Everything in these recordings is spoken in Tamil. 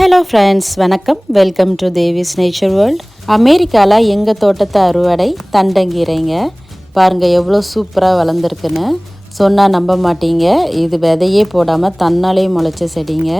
ஹலோ ஃப்ரெண்ட்ஸ் வணக்கம். Welcome to Devi's nature world அமெரிக்காவில் எங்கள் தோட்டத்தை அறுவடை தண்டங்கீரைங்க பாருங்கள் எவ்வளோ சூப்பராக வளர்ந்துருக்குன்னு. சொன்னால் நம்ப மாட்டீங்க. இது விதையே போடாமல் தன்னாலே முளைச்ச செடிங்க.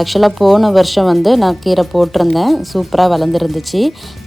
ஆக்சுவலாக போன வருஷம் வந்து நான் கீரை போட்டிருந்தேன். சூப்பராக வளர்ந்துருந்துச்சு.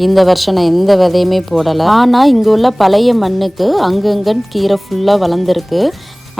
இந்த வருஷம் நான் எந்த விதையுமே போடலை. ஆனால் இங்கே உள்ள பழைய மண்ணுக்கு அங்கங்கன்னு கீரை ஃபுல்லாக வளர்ந்துருக்கு.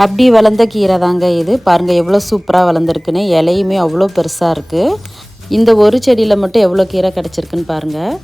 அப்படி வளர்ந்த கீரை தாங்க இது. பாருங்கள் எவ்வளோ சூப்பராக வளர்ந்துருக்குன்னு. இலையுமே அவ்வளோ பெருசாக இருக்குது இந்த ஒரு செடியில் மட்டும் எவ்வளோ கீரை கிடச்சிருக்குன்னு பாருங்கள்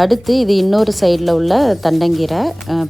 அடுத்து இது இன்னொரு சைடில் உள்ள தண்டங்கீரை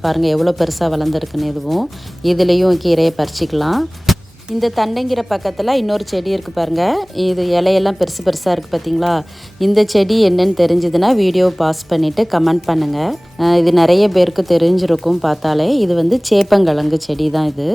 பாருங்கள் எவ்வளோ பெருசாக வளர்ந்துருக்குன்னு இதுவும். இதுலேயும் கீரையை பறிச்சிக்கலாம். இந்த தண்டங்கிற பக்கத்தில் இன்னொரு செடி இருக்குது பாருங்கள் இது இலையெல்லாம் பெருசு பெருசாக இருக்குது பார்த்தீங்களா இந்த செடி என்னன்னு தெரிஞ்சதுன்னா வீடியோவை பாஸ் பண்ணிவிட்டு கமெண்ட் பண்ணுங்கள் இது நிறைய பேருக்கு தெரிஞ்சிருக்கும் பார்த்தாலே. இது வந்து சேப்பங்கிழங்கு செடி தான் இது.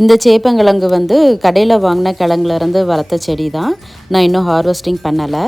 இந்த சேப்பங்கிழங்கு வந்து கடையில் வாங்கின கிழங்குலேருந்து வளர்த்த செடி தான் நான் இன்னும் ஹார்வெஸ்டிங் பண்ணலை.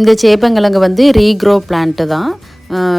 இந்த சேப்பங்கிழங்கு வந்து ரீக்ரோ பிளான்ட்டு தான்.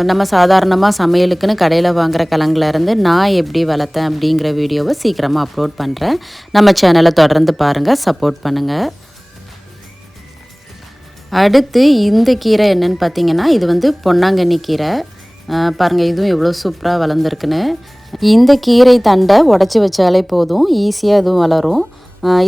நம்ம சாதாரணமாக சமையலுக்குன்னு கடையில் வாங்குற கிழங்குலேருந்து நான் எப்படி வளர்த்தேன் அப்படிங்கிற வீடியோவை சீக்கிரமாக அப்லோட் பண்ணுறேன் நம்ம சேனலை தொடர்ந்து பாருங்கள் சப்போர்ட் பண்ணுங்கள் அடுத்து இந்த கீரை என்னன்னு பார்த்தீங்கன்னா இது வந்து பொன்னாங்கண்ணி கீரை. பாருங்கள் இதுவும் எவ்வளோ சூப்பராக வளர்ந்துருக்குன்னு. இந்த கீரை தண்டை உடச்சி வச்சாலே போதும் ஈஸியாக இதுவும் வளரும்.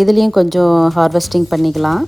இதுலேயும் கொஞ்சம் ஹார்வெஸ்டிங் பண்ணிக்கலாம்.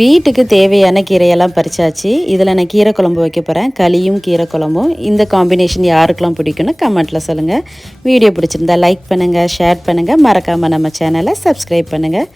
வீட்டுக்கு தேவையான கீரையெல்லாம் பறிச்சாச்சு. இதில் நான் கீரை குழம்பு வைக்க போகிறேன் களியும் கீரை குழம்பும். இந்த காம்பினேஷன் யாருக்கெல்லாம் பிடிக்கும்னு கமெண்ட்டில் சொல்லுங்கள் வீடியோ பிடிச்சிருந்தா லைக் பண்ணுங்கள் ஷேர் பண்ணுங்கள் மறக்காமல் நம்ம சேனலை சப்ஸ்கிரைப் பண்ணுங்கள்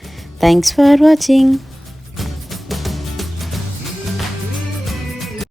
தேங்க்ஸ் ஃபார் வாட்சிங்